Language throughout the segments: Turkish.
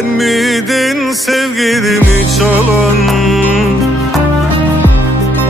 Sen miydin sevgilimi çalan?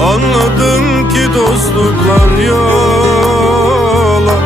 Anladım ki dostluklar yalan.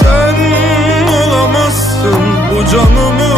Sen olamazsın bu canımı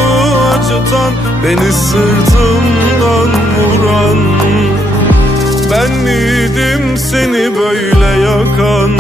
acıtan Beni sırtımdan vuran. Ben miydim seni böyle yakan?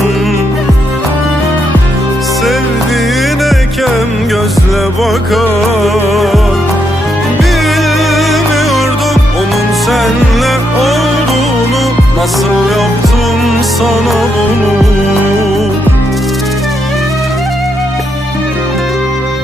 Sevdiğine kem gözle bakan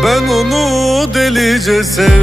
Ben onu delice sevmiştim.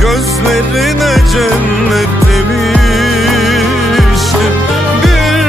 Gözlerine cennet demiştim. Bir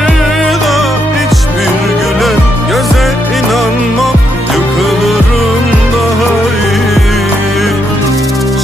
daha hiçbir gülen göze inanmam. Yıkılırım daha iyi.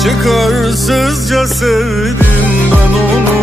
Çıkarsızca sevdim ben onu.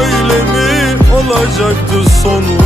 Öyle mi olacaktı sonu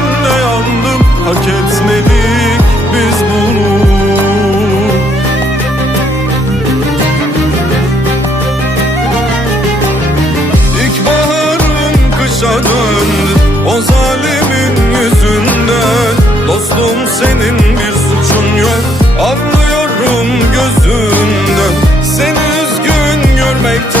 suçun yok Anlıyorum gözünden Seni üzgün görmektense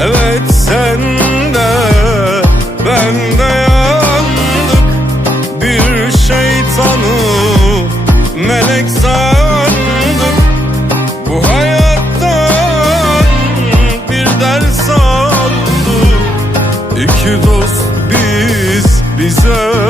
Evet sen de ben de yandık. Bir şeytanı melek sandık. Bu hayattan bir ders aldık. İki dost biz bize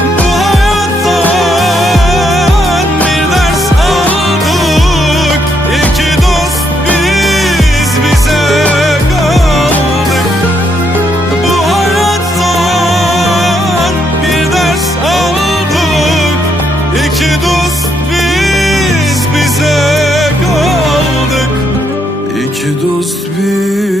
you.